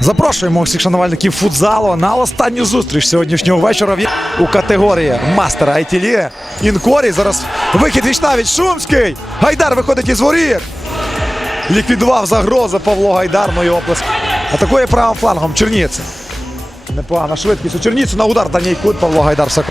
Запрошуємо всіх шанувальників футзалу на останню зустріч сьогоднішнього вечора у категорії мастера IT Інкорі. Зараз вихід віч навіть Шумський. Гайдар виходить із воріт. Ліквідував загрозу Павло Гайдар. Ну і оплеск. Атакує правим флангом Черніця. Непогана швидкість у Черніцю на удар Даній Кут Павло Гайдар все.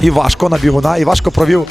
І важко на бігуна. І важко провів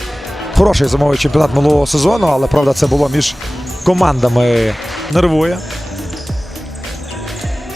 хороший зимовий чемпіонат минулого сезону, але правда це було між командами. Нервує.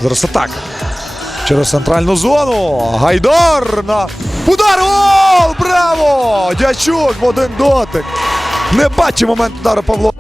Зараз атака. Через центральну зону. Гайдар на удар! Гол! Браво! Дячук в один дотик. Не бачить момент удару Павло.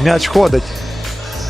М'яч ходить.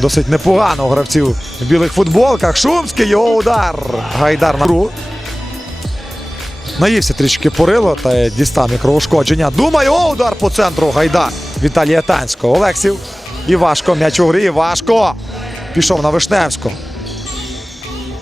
Досить непогано у гравців в білих футболках. Шумський його удар. Гайдар на гру. Наївся трішки порило та дістав мікроушкодження. Думаю, о, удар по центру Гайдар. Віталія Танського. Олексів. І важко. М'яч у грі. Важко. Пішов на Вишневську.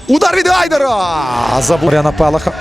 Удар від Гайдера! Забув Мар'яна Пелеха.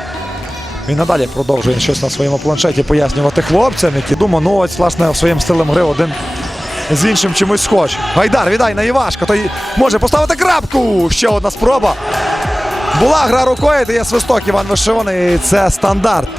Він надалі продовжує щось на своєму планшеті пояснювати хлопцям, які думаю, ну ось власне своїм стилем гри один з іншим чимось схож. Гайдар, віддай на Івашка. Той може поставити крапку. Ще одна спроба. Була гра рукою, дає свисток Іван Вишиваний. і Це стандарт.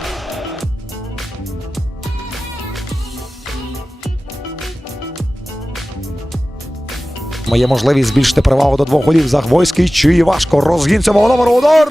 Є можливість збільшити перевагу до двох голів. Загвойський чи Івашко. Розгін цього номеру. Удар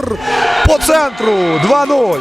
по центру. 2-0.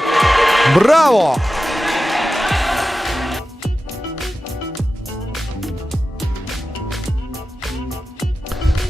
Браво!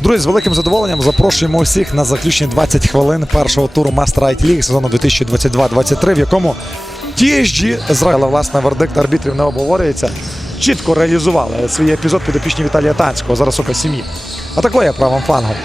Друзі, з великим задоволенням запрошуємо усіх на заключні 20 хвилин першого туру Мастера IT League сезону 2022-23, в якому TSG зрали власне вердикт арбітрів не обговорюється. Чітко реалізували свій епізод підопічні Віталія Танського. Зараз ока сім'ї. Атакує правим флангом.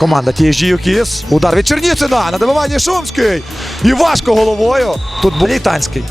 Команда TSG Юкіс. Удар від Черніцина на добиванні Шумський. І важко головою. Тут був Танський.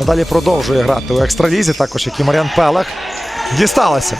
Надалі продовжує грати у екстралізі, також як і Мар'ян Пелех. Дісталося.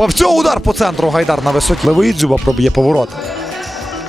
Повцього удар по центру Гайдар на висоті. Левий Дзюба проб'є поворот.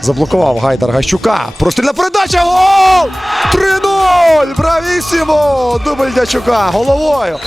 Заблокував Гайдар Гащука. Прострільна передача. Гол! 3-0! Бравісімо! Дубль Дячука головою.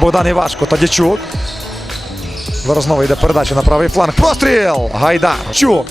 Богдан Івашко та Дячук. Зараз йде передача на правий фланг. Простріл! Гайдар. Чук.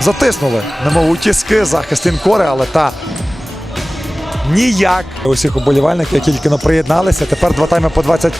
Затиснули. Немов у тіски захист інкори, але та ніяк. Усіх уболівальників тільки но приєдналися. Тепер два тайми по 20.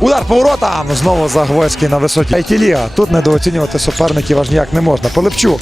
Удар по воротам. Знову Загвойський на висоті. Айтілія. Тут недооцінювати суперників аж ніяк не можна. Пилипчук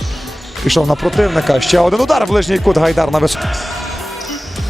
пішов на противника. Ще один удар. в Ближній кут Гайдар на висоті.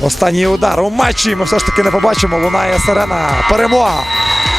Останній удар у матчі. Ми все ж таки не побачимо. Лунає сирена. Перемога.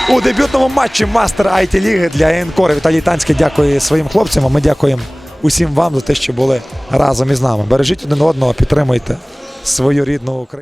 У дебютному матчі мастер IT Ліги для Енкори. Віталій Танський дякує своїм хлопцям. А ми дякуємо усім вам за те, що були разом із нами. Бережіть один одного, підтримуйте свою рідну Україну.